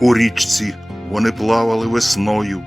У річці вони плавали весною,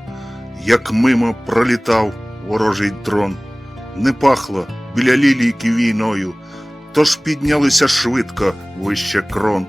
як мимо пролітав ворожий дрон. Не пахло біля лілійки війною, тож піднялися швидко вище крон.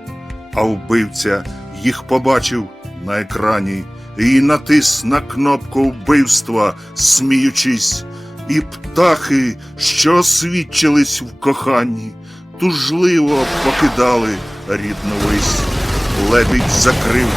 А вбивця їх побачив на екрані і натис на кнопку вбивства, сміючись, і птахи, що освідчились в коханні, тужливо покидали рідну вись. Лебідь закрив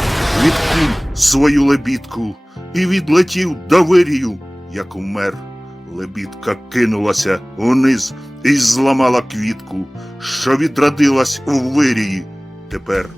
від куль свою лебідку і відлетів до вирію, як умер. Лебідка кинулася вниз і зламала квітку, що відродилась у вирії тепер.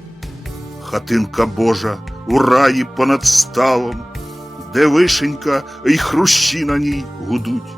Хатинка Божа у раї понад ставом, де вишенька й хрущі на ній гудуть,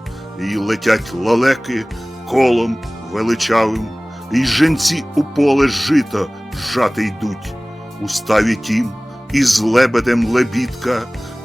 і летять лалеки колом величавим, і женці у поле жито жати йдуть. У ставі тім із лебедем лебідка,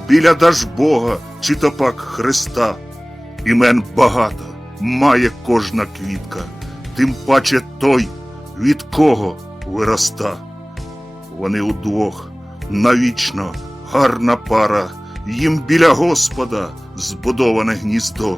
біля Дажбога чи то пак Христа. Імен багато має кожна квітка, тим паче той, від кого вироста. Вони удвох навічно гарна пара, їм біля Господа збудоване гніздо,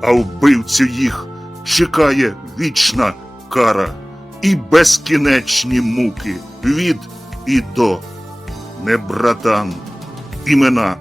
а вбивцю їх чекає вічна кара і безкінечні муки від і до. Не братан, імена